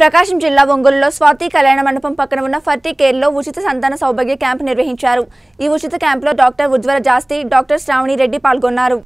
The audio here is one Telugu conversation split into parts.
ప్రకాశం జిల్లా ఒంగోలులో స్వాతి కళ్యాణ మండపం పక్కన ఉన్న ఫర్టీ కేర్లో ఉచిత సంతాన సౌభాగ్య క్యాంప్ నిర్వహించారు. ఈ ఉచిత క్యాంపులో డాక్టర్ ఉజ్వల జాస్తి డాక్టర్ శ్రావణి రెడ్డి పాల్గొన్నారు.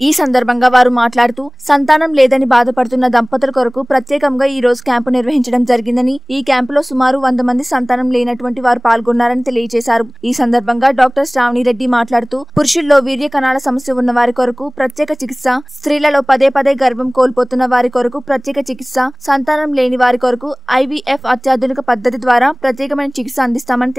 ఈ సందర్భంగా వారు మాట్లాడుతూ సంతానం లేదని బాధపడుతున్న దంపతుల కొరకు ప్రత్యేకంగా ఈ రోజు క్యాంపు నిర్వహించడం జరిగిందని ఈ క్యాంపులో సుమారు వంద మంది సంతానం లేనటువంటి వారు పాల్గొన్నారని తెలియజేశారు. ఈ సందర్భంగా డాక్టర్ శ్రావణి రెడ్డి మాట్లాడుతూ పురుషుల్లో వీర్య కణాల సమస్య ఉన్న వారి కొరకు ప్రత్యేక చికిత్స స్త్రీలలో పదే పదే గర్భం కోల్పోతున్న వారి కొరకు ప్రత్యేక చికిత్స సంతానం లేని వారి కొరకు ఐవీఎఫ్ అత్యాధునిక పద్ధతి ద్వారా ప్రత్యేకమైన చికిత్స అందిస్తామని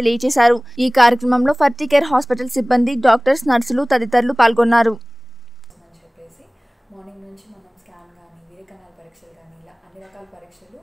తెలియజేశారు. ఈ కార్యక్రమంలో ఫర్టీ కేర్ హాస్పిటల్ సిబ్బంది డాక్టర్స్ నర్సులు తదితరులు పాల్గొన్నారు. మార్నింగ్ నుంచి మనం స్కాన్ కానీ వీరకణాల పరీక్షలు కానీ ఇలా అన్ని రకాల పరీక్షలు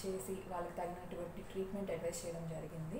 చేసి వాళ్ళకి తగినటువంటి ట్రీట్మెంట్ అడ్వైస్ చేయడం జరిగింది.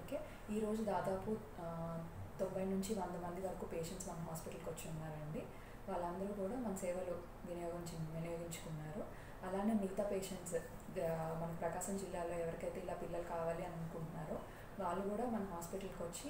ఓకే? ఈరోజు దాదాపు తొంభై నుంచి వంద మంది వరకు పేషెంట్స్ మన హాస్పిటల్కి వచ్చి ఉన్నారండి. వాళ్ళందరూ కూడా మన సేవలు వినియోగించి వినియోగించుకున్నారు. అలానే మిగతా పేషెంట్స్ మన ప్రకాశం జిల్లాలో ఎవరికైతే ఇలా పిల్లలు కావాలి అని అనుకుంటున్నారో వాళ్ళు కూడా మన హాస్పిటల్కి వచ్చి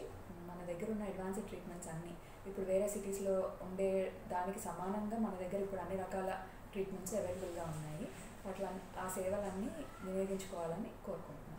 మన దగ్గర ఉన్న అడ్వాన్స్డ్ ట్రీట్మెంట్స్ అన్నీ ఇప్పుడు వేరే సిటీస్లో ఉండే దానికి సమానంగా మన దగ్గర ఇప్పుడు అన్ని రకాల ట్రీట్మెంట్స్ అవైలబుల్గా ఉన్నాయి. అట్లా ఆ సేవలన్నీ వినియోగించుకోవాలని కోరుకుంటున్నాను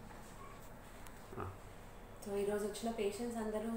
సో ఈరోజు వచ్చిన పేషెంట్స్ అందరూ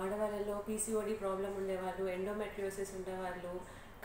ఆడవాళ్ళలో పీసీఓడి ప్రాబ్లం ఉండేవాళ్ళు ఎండోమెట్రియోసిస్ ఉండేవాళ్ళు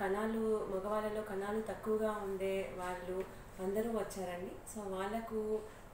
కణాలు మగవాళ్ళలో కణాలు తక్కువగా ఉండే వాళ్ళు అందరూ వచ్చారండి. సో వాళ్ళకు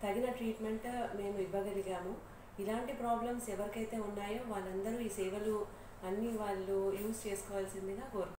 తగిన ట్రీట్మెంట్ మేము ఇవ్వగలిగాము. ఇలాంటి ప్రాబ్లమ్స్ ఎవరికైతే ఉన్నాయో వాళ్ళందరూ ఈ సేవలు అన్నీ వాళ్ళు యూజ్ చేసుకోవాల్సిందిగా కోరు